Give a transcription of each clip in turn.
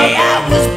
I was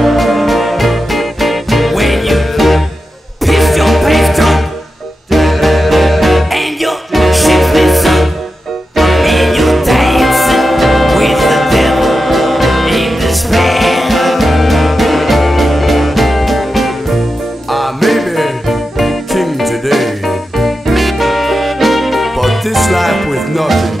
this life with nothing,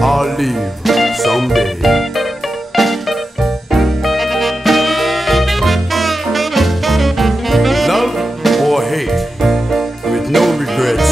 I'll leave someday. Love or hate, with no regrets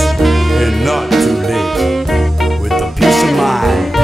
and not too late. With the peace of mind,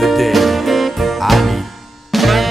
the day I meet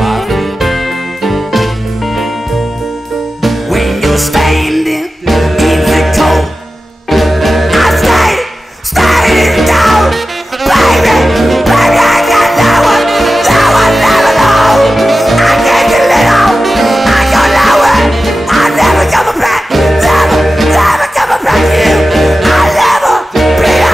my fate. When you stay.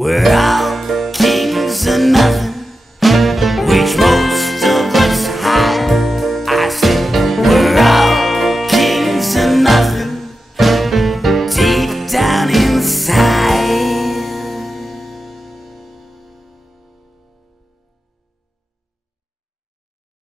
We're out.